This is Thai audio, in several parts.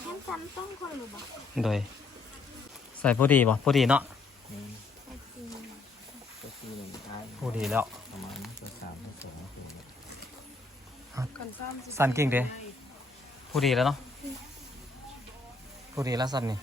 แค่ซ้ำต้องคนหรือเปล่าโดย ใส่พอดีบ่พอดีเนาะนี่ไอ้จริงก็คือหนึ่งท้ายพอดีแล้ว ประมาณตัวสามตัวสองตัวกันซ้ำสิสั้นกิ่งเด้พอดีแล้วเนาะพอดีแล้วสั้นนี่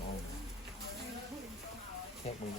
มองเช็คมือ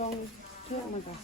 ลองเทือกมันก่อน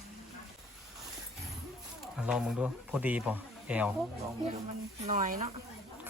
อะลองมึงดูพอดีป่ะ แอลลองมือมันหน่อยเนาะ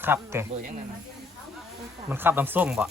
ครับเตะเบอร์ยังไงนะมันขับน้ำส้มบ่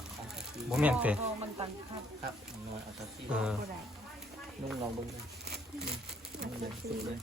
บ่แม่นเตะพอมันตันครับครับหน่วยอัลตราซีเออผู้ใดนุ่งลองเบิ้งเลยนุ่งเลยสุดเลย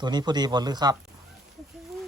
ตัวนี้พอดีบ่หรือครับ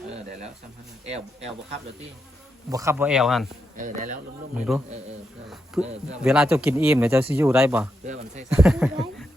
เออได้แล้วสัมพันธ์แอลแอลบวกครับเดี๋ยวที่ บ่ครับบ่แอลหั่น เออได้แล้วลุ่มๆไหนดูเออเออเพื่อทุเออเพื่อเวลาเจ้ากินอิ่มเนี่ยเจ้าสิอยู่ได้บ่ เพื่อมันใส่ซั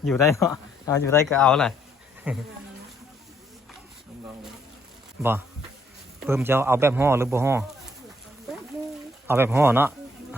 อยู่ได้เนาะเอาอยู่ได้ก็เอาเลยนุ่งลองเลยบ่เพิ่มเจ้าเอาแบบห่อหรือบ่ห่อเอาแบบห่อเนาะ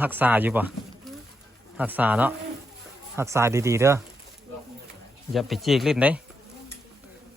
รักษาอยู่บ่รักษาเนาะรักษาดีๆเด้ออย่าไปจีกลิ้นเด้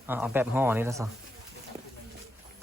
เอาเอาแบบห่อนี่ละซะ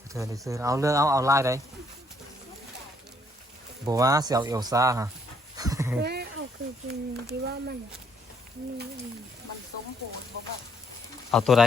เธอนี่ซื้อเอาเลือกเอาเอาลายใด บ่ว่าสิเอาเอลซ่าฮะแม่เอาคือจริงที่ว่ามันมีมันสมโผล่บอกว่าเอาตัวใด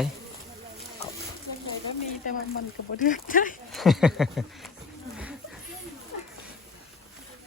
ส่วนใหญ่ก็มีแต่มันมันกับบ่เทือกได้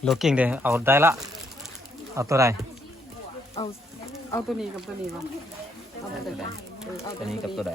โลกิ้งเด้เอาได้ละ เอาตัวใดเอาเอาตัวนี้กับตัวนี้วะเอาตัวไหนเออเอาตัวนี้กับตัวใด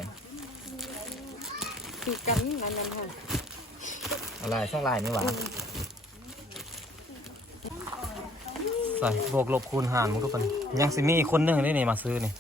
คือกันนั่นนั่นค่ะอะไรช่องลายนี่หว่า ใส่บวกลบคูณหารมันก็เป็นยังสิมีอีกคนหนึงนี่นี่มาซื้อนี่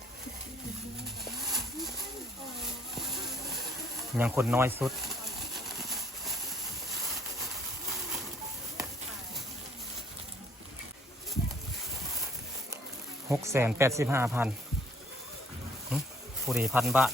ยังคนน้อยสุด หกแสนแปดสิบห้าพันผู้ดีพันบาท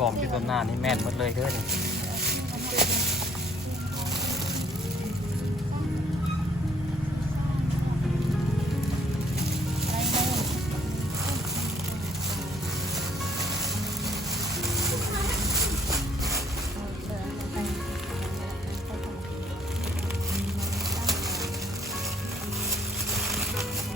กอมที่ต้นหน้านี่แม่นหมดเลยเด้อนี่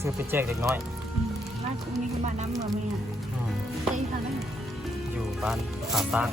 ซื้อไปแจกเด็กน้อย บ้านนี้คือบ้านน้ำเมือนแม่อืมใช่ค่ะนั่นอยู่บ้านผาตั้ง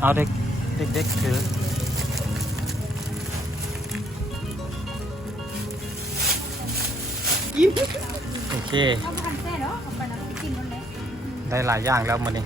เอาเด็กเด็กเด็กถือโอเคเอาไปทำเส้นเหรอเอาไปแล้วไปกินมันเลยได้หลายอย่างแล้วมันนี่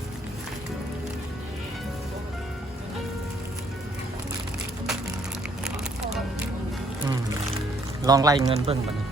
ลองไล่เงินเบิ่งมันนี่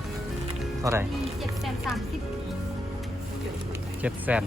ท่าไหร่มีเจ็ดแสนสามสิบเจ็ดแสน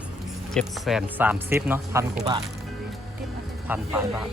เจ็ดแสนสามสิบเนาะพันกว่าบาทพันปลายบาท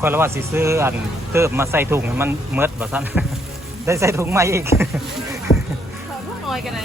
คนละว่าสิซื้ออันเติบมาใส่ถุงให้มันเมิดบ่ซั่นได้ใส่ถุงใหม่อีกเขาพวก น้อยกันไหน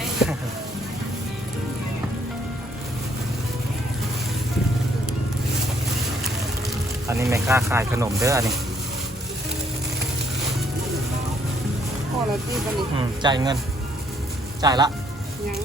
อันนี้แม่ค้าขายขนมเด้ออันนี้พอแล้วที่กันนี่อืมจ่ายเงิน จ่ายละยัง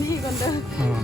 นี่กันเด้ออืม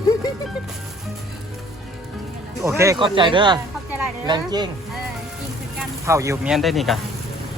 โอเคขอบใจเด้อขอบใจหลายเด้อแรงจริงเออกินคือกันเผาอยู่เมียนได้นี่กะ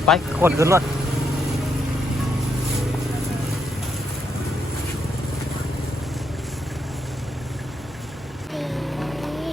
ไปคนขึ้นรถ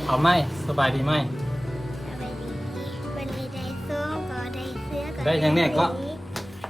เอาไหมสบายดีไหมสบายดีวันนี้ได้ส้มก็ได้เสื้อก็ได้อย่างเนี้ยก็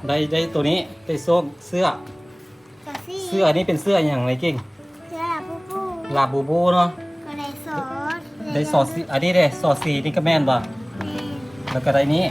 ได้ได้ตัวนี้ได้โซ่เสื้อกาซี่เสื้ออันนี้เป็นเสื้ออย่างไรเก่งเสื้อปูปูลาบูบูเนาะก็ได้ซอสได้สอดสีอันนี้ได้สอดสีนี่ก็แม่นบ่แม่แล้วก็ได้นี้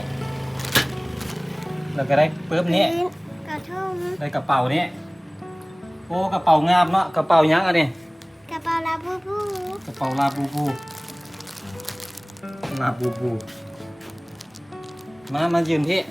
แล้วก็ได้เปิ๊บนี้พื้นกระทุ่มได้กระเป๋านี้โอ้กระเป๋างามเนาะกระเป๋ายังอันนี้กระเป๋าลาปูปูกระเป๋าลาบูบู ลาบูบู มา มายืนที่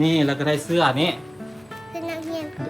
นี่แล้วก็ได้เสื้อนี้เป็นนักเรียนก็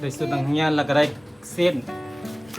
ได้สุดนังเฮียนแล้วก็ได้เส้น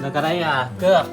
แล้วก็ได้อ่าเกือบ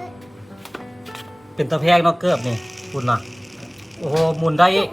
เป็นตะแพงเนาะเกือบนี่คุณนะโอ้โหหมุนได้อีก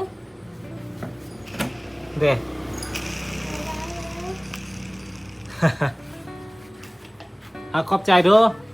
เด้ เอาขอบใจเด้วย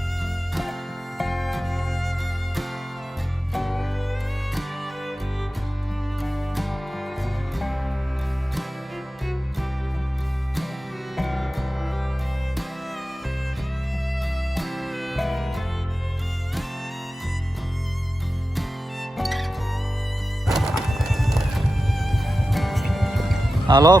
เอาลง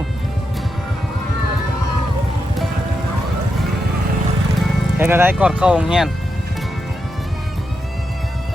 เห็นอะไรกอดเข้าโรงเรียน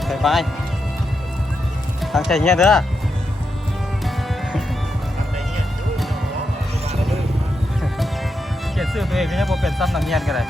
ไปไปตั้งใจเงียนเด้อเขียนชื่อตัวเองนี่นะผมเป็นซ้ำนักเรียนกันเลย